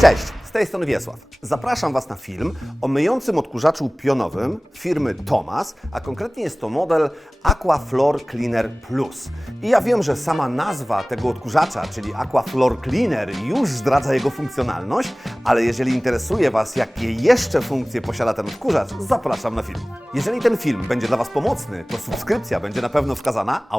Cześć, z tej strony Wiesław. Zapraszam Was na film o myjącym odkurzaczu pionowym firmy Thomas, a konkretnie jest to model Aqua Floor Cleaner Plus. I ja wiem, że sama nazwa tego odkurzacza, czyli Aqua Floor Cleaner, już zdradza jego funkcjonalność, ale jeżeli interesuje Was, jakie jeszcze funkcje posiada ten odkurzacz, zapraszam na film. Jeżeli ten film będzie dla Was pomocny, to subskrypcja będzie na pewno wskazana, a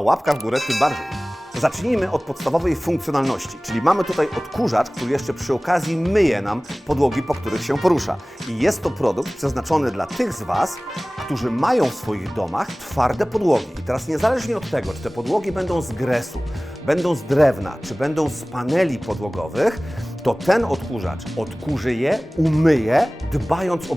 łapka w górę tym bardziej. Zacznijmy od podstawowej funkcjonalności, czyli mamy tutaj odkurzacz, który jeszcze przy okazji myje nam podłogi, po których się porusza. I jest to produkt przeznaczony dla tych z Was, którzy mają w swoich domach twarde podłogi. I teraz niezależnie od tego, czy te podłogi będą z gresu, będą z drewna, czy będą z paneli podłogowych, to ten odkurzacz odkurzy je, umyje, dbając o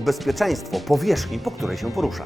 bezpieczeństwo powierzchni, po której się porusza.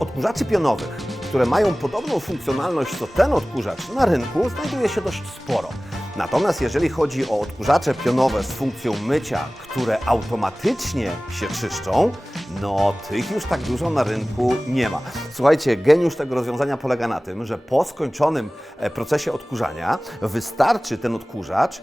Odkurzaczy pionowych, które mają podobną funkcjonalność co ten odkurzacz na rynku, znajduje się dość sporo. Natomiast jeżeli chodzi o odkurzacze pionowe z funkcją mycia, które automatycznie się czyszczą, no tych już tak dużo na rynku nie ma. Słuchajcie, geniusz tego rozwiązania polega na tym, że po skończonym e, procesie odkurzania wystarczy ten odkurzacz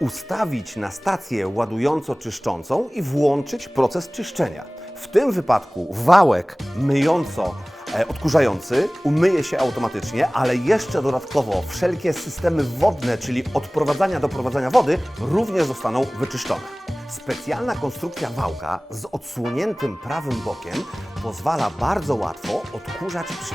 ustawić na stację ładująco-czyszczącą i włączyć proces czyszczenia. W tym wypadku wałek myjąco e, odkurzający umyje się automatycznie, ale jeszcze dodatkowo wszelkie systemy wodne, czyli odprowadzania, doprowadzania wody, również zostaną wyczyszczone. Specjalna konstrukcja wałka z odsłoniętym prawym bokiem pozwala bardzo łatwo odkurzać przy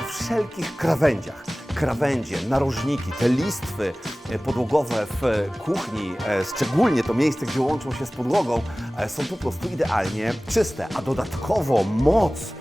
wszelkich krawędziach krawędzie, narożniki, te listwy e, podłogowe w e, kuchni, e, szczególnie to miejsce, gdzie łączą się z podłogą, są po prostu idealnie czyste, a dodatkowo moc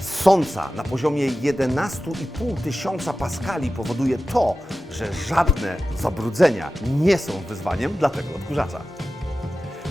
sąca na poziomie 11,5 tysiąca paskali powoduje to, że żadne zabrudzenia nie są wyzwaniem dla tego odkurzacza.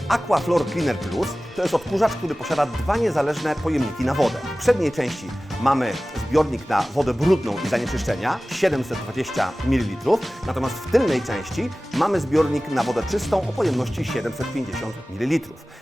Aqua Floor Cleaner Plus to jest odkurzacz, który posiada dwa niezależne pojemniki na wodę. W przedniej części mamy zbiornik na wodę brudną i zanieczyszczenia 720 ml, natomiast w tylnej części mamy zbiornik na wodę czystą o pojemności 750 ml.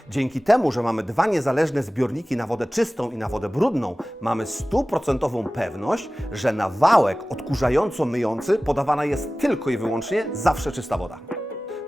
Dzięki temu, że mamy dwa niezależne zbiorniki na wodę czystą i na wodę brudną, mamy stuprocentową pewność, że na wałek odkurzająco-myjący podawana jest tylko i wyłącznie zawsze czysta woda.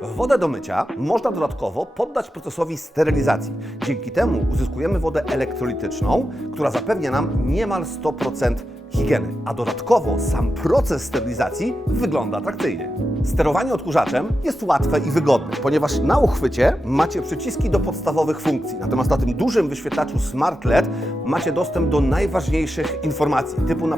Wodę do mycia można dodatkowo poddać procesowi sterylizacji. Dzięki temu uzyskujemy wodę elektrolityczną, która zapewnia nam niemal 100% higieny, a dodatkowo sam proces sterylizacji wygląda atrakcyjnie. Sterowanie odkurzaczem jest łatwe i wygodne, ponieważ na uchwycie macie przyciski do podstawowych funkcji, natomiast na tym dużym wyświetlaczu Smart LED macie dostęp do najważniejszych informacji, typu na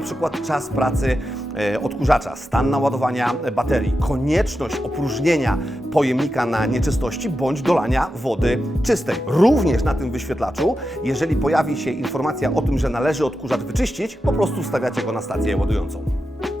przykład czas pracy e, odkurzacza, stan naładowania baterii, konieczność opróżnienia pojemnika na nieczystości bądź dolania wody czystej. Również na tym wyświetlaczu, jeżeli pojawi się informacja o tym, że należy odkurzacz wyczyścić, po prostu stawiacie go na stację ładującą.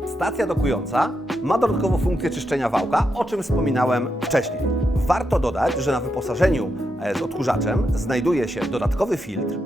Stacja dokująca ma dodatkowo funkcję czyszczenia wałka, o czym wspominałem wcześniej. Warto dodać, że na wyposażeniu e, z odkurzaczem znajduje się dodatkowy filtr,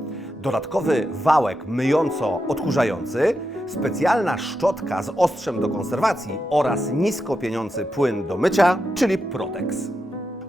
dodatkowy wałek myjąco-odkurzający, specjalna szczotka z ostrzem do konserwacji oraz nisko pieniący płyn do mycia, czyli Protex.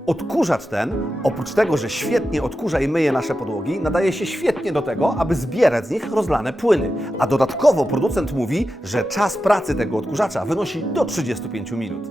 Odkurzacz ten, oprócz tego, że świetnie odkurza i myje nasze podłogi, nadaje się świetnie do tego, aby zbierać z nich rozlane płyny. A dodatkowo producent mówi, że czas pracy tego odkurzacza wynosi do 35 minut.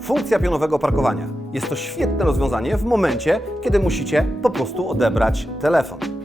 Funkcja pionowego parkowania. Jest to świetne rozwiązanie w momencie, kiedy musicie po prostu odebrać telefon.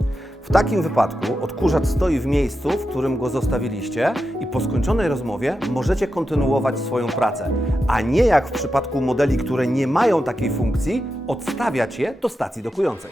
W takim wypadku odkurzacz stoi w miejscu, w którym go zostawiliście i po skończonej rozmowie możecie kontynuować swoją pracę, a nie jak w przypadku modeli, które nie mają takiej funkcji, odstawiać je do stacji dokującej.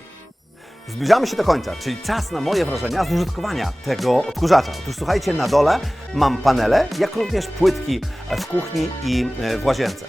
Zbliżamy się do końca, czyli czas na moje wrażenia z użytkowania tego odkurzacza. Otóż słuchajcie, na dole mam panele, jak również płytki w kuchni i e, w łazience.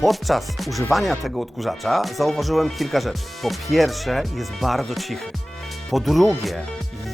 Podczas używania tego odkurzacza zauważyłem kilka rzeczy. Po pierwsze, jest bardzo cichy. Po drugie,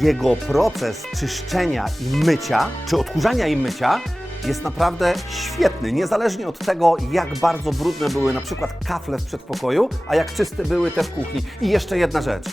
jego proces czyszczenia i mycia, czy odkurzania i mycia, jest naprawdę świetny, niezależnie od tego, jak bardzo brudne były na przykład kafle w przedpokoju, a jak czyste były te w kuchni. I jeszcze jedna rzecz.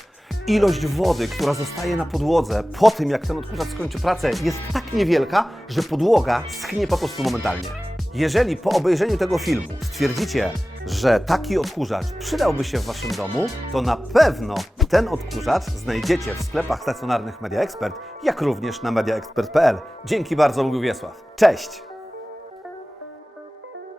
Ilość wody, która zostaje na podłodze po tym, jak ten odkurzacz skończy pracę, jest tak niewielka, że podłoga schnie po prostu momentalnie. Jeżeli po obejrzeniu tego filmu stwierdzicie, że taki odkurzacz przydałby się w Waszym domu, to na pewno ten odkurzacz znajdziecie w sklepach stacjonarnych Media Expert, jak również na mediaexpert.pl. Dzięki bardzo, mówił Wiesław. Cześć!